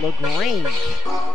LaGrange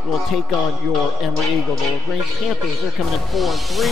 will take on your Emory Eagle. The LaGrange Panthers, they're coming in 4 and 3.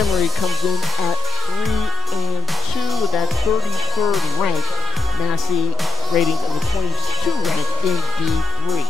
Emory comes in at 3 and 2 with that 33rd rank. Massey ratings of the 22 rank in D3.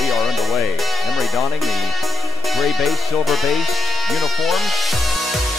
We are underway. Emory donning the gray base, silver base uniforms.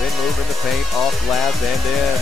Then move in the paint, off glass, and in.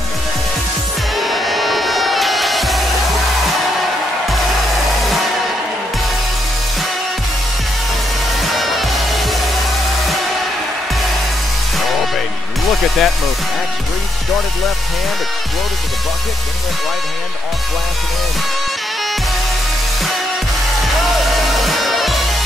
Oh, baby. Look at that move. Max Reed started left hand, exploded to the bucket, then went right hand, off glass, and in.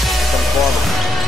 Here comes.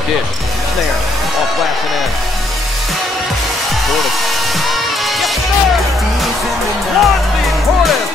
Dish, snare, off glass, and in. Portis. Yes, sir! Portis!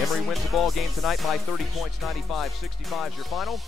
Emory wins the ball game tonight by 30 points, 95-65 is your final.